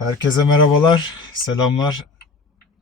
Herkese merhabalar, selamlar.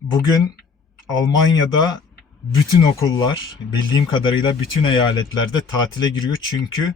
Bugün Almanya'da bütün okullar, bildiğim kadarıyla bütün eyaletlerde tatile giriyor çünkü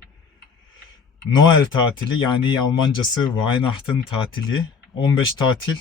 Noel tatili yani Almancası Weihnachten tatili. 15 tatil.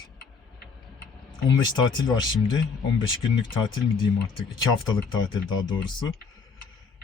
15 tatil var şimdi. 15 günlük tatil mi diyeyim artık? 2 haftalık tatil daha doğrusu.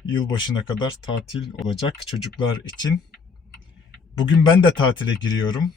Yılbaşına kadar tatil olacak çocuklar için. Bugün ben de tatile giriyorum.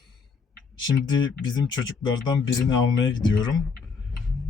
Şimdi bizim çocuklardan birini almaya gidiyorum.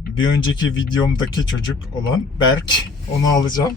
Bir önceki videomdaki çocuk olan Berk. Onu alacağım.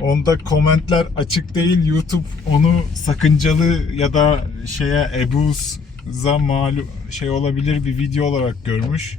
Onda komentler açık değil. YouTube onu sakıncalı ya da şeye ebuza malu şey olabilir bir video olarak görmüş.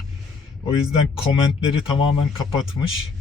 O yüzden komentleri tamamen kapatmış.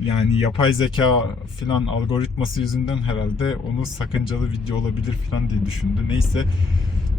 Yani yapay zeka filan algoritması yüzünden herhalde onu sakıncalı video olabilir filan diye düşündü. Neyse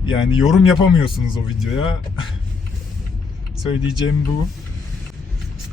yani yorum yapamıyorsunuz o videoya. Söyleyeceğim bu.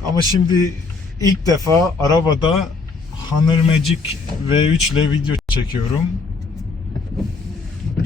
Ama şimdi ilk defa arabada Honor Magic V3 ile video çekiyorum.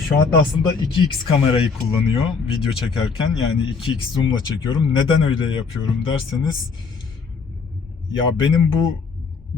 Şu anda aslında 2x kamerayı kullanıyor video çekerken. Yani 2x zoom'la çekiyorum. Neden öyle yapıyorum derseniz ya benim bu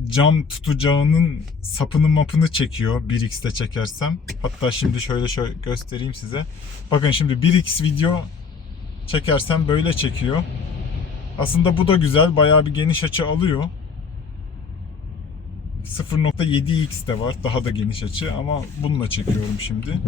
cam tutacağının sapını mapını çekiyor 1x'te çekersem. Hatta şimdi şöyle şöyle göstereyim size. Bakın şimdi 1x video çekersem böyle çekiyor. Aslında bu da güzel. Bayağı bir geniş açı alıyor. 0.7x de var. Daha da geniş açı ama bununla çekiyorum şimdi.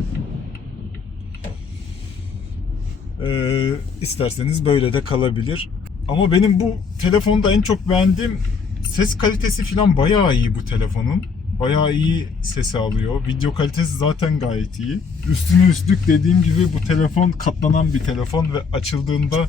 Ee, isterseniz böyle de kalabilir. Ama benim bu telefonda en çok beğendiğim ses kalitesi falan bayağı iyi bu telefonun. Bayağı iyi sesi alıyor. Video kalitesi zaten gayet iyi. Üstüne üstlük dediğim gibi bu telefon katlanan bir telefon ve açıldığında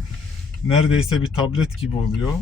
neredeyse bir tablet gibi oluyor.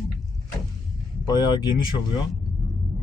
Bayağı geniş oluyor.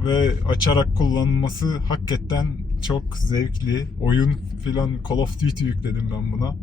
Ve açarak kullanılması hakikaten çok zevkli. Oyun filan Call of Duty yükledim ben buna.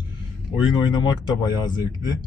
Oyun oynamak da bayağı zevkli.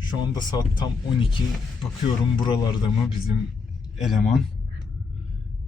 Şu anda saat tam 12. Bakıyorum buralarda mı bizim eleman.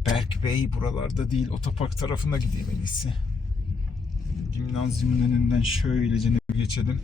Berk Bey buralarda değil. Otopark tarafına gideyim en iyisi. Gimnazyumun önünden şöylece geçelim.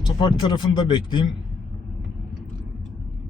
Otopark tarafında bekleyeyim.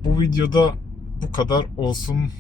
Bu videoda bu kadar olsun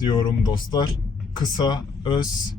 diyorum dostlar. Kısa, öz,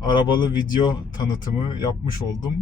arabalı video tanıtımı yapmış oldum.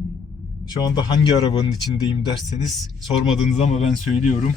Şu anda hangi arabanın içindeyim derseniz sormadınız ama ben söylüyorum.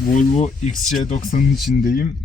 Volvo XC90'ın içindeyim.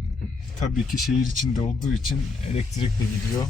Tabii ki şehir içinde olduğu için elektrikle gidiyor.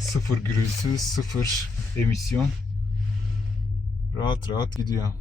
Sıfır gürültü, sıfır emisyon. Rahat rahat gidiyor.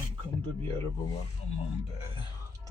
Arkamda bir araba var. Aman be.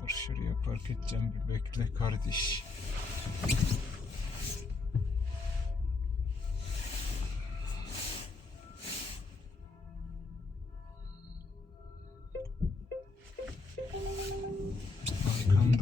Dur şuraya park edeceğim bir bekle kardeş.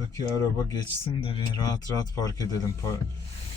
Arkamdaki araba geçsin de bir rahat rahat park edelim.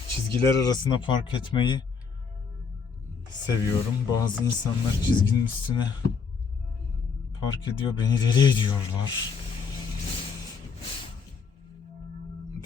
Çizgiler arasına park etmeyi seviyorum. Bazı insanlar çizginin üstüne park ediyor, beni deli ediyorlar.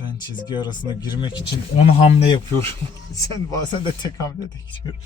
Ben çizgi arasına girmek için 10 hamle yapıyorum. Sen bazen de tek hamlede giriyorum.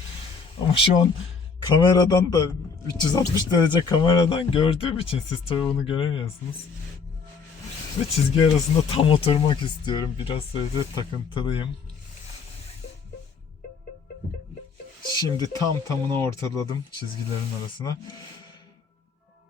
Ama şu an kameradan da 360 derece kameradan gördüğüm için siz tabii bunu göremiyorsunuz. Ve çizgi arasında tam oturmak istiyorum. Biraz sözde takıntılıyım. Şimdi tam tamına ortaladım çizgilerin arasına.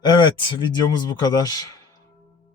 Evet videomuz bu kadar.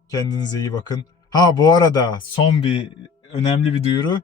Kendinize iyi bakın. Ha bu arada son bir önemli bir duyuru.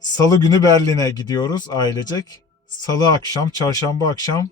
Salı günü Berlin'e gidiyoruz ailecek. Salı akşam, çarşamba akşam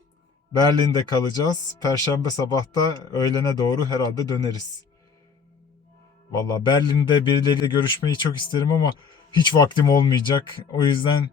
Berlin'de kalacağız. Perşembe sabahta öğlene doğru herhalde döneriz. Valla Berlin'de birileriyle görüşmeyi çok isterim ama hiç vaktim olmayacak. O yüzden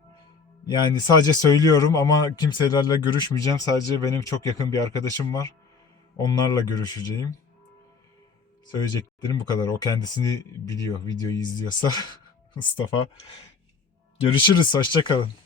yani sadece söylüyorum ama kimselerle görüşmeyeceğim. Sadece benim çok yakın bir arkadaşım var. Onlarla görüşeceğim. Söyleyeceklerim bu kadar. O kendisini biliyor. Videoyu izliyorsa Mustafa. Görüşürüz. Hoşçakalın.